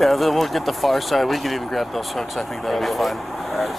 Yeah, then we'll get the far side. We can even grab those hooks. I think that'll be fine.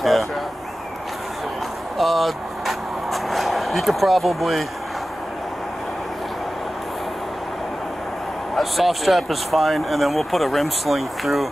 Yeah. Uh, you could probably soft strap is fine, and then we'll put a rim sling through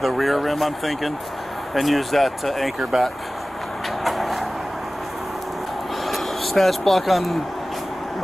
the rear rim. I'm thinking, and use that to anchor back. Snatch block on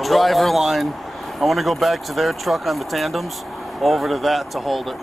driver line. I want to go back to their truck on the tandems, over to that to hold it.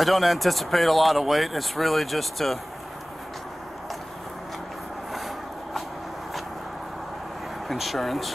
I don't anticipate a lot of weight. It's really just to insurance.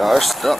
They are stuck.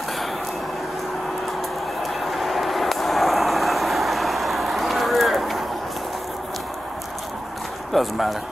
Doesn't matter.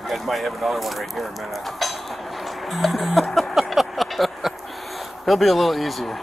You guys might have another one right here in a minute. It'll be a little easier.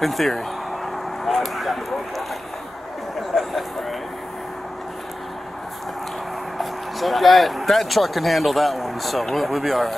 In theory. Some guy, That truck can handle that one, so we'll, we'll be alright.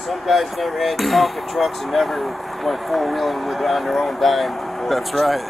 some guys never had Tonka trucks and never went four wheeling with on their own dime. before. That's right.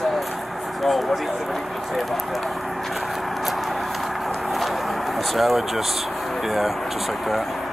So what do you, what do you say about that? I say I would just, yeah, just like that.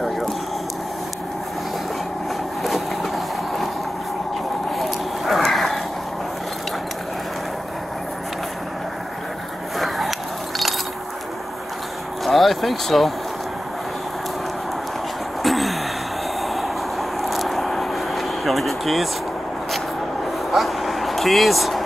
There we go. I think so. You want to get keys? Huh? Keys?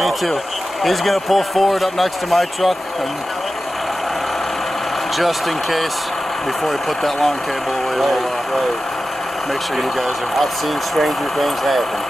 me too. He's gonna pull forward up next to my truck just in case before he put that long cable away. Uh, right, right make sure you guys are. I've seen stranger things happen.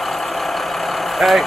Hey.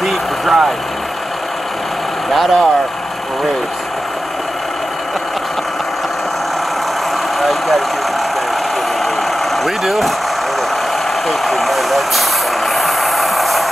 Deep or dry? Not our, for race. now you gotta give these We do. Take your my legend.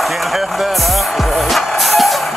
Can't have that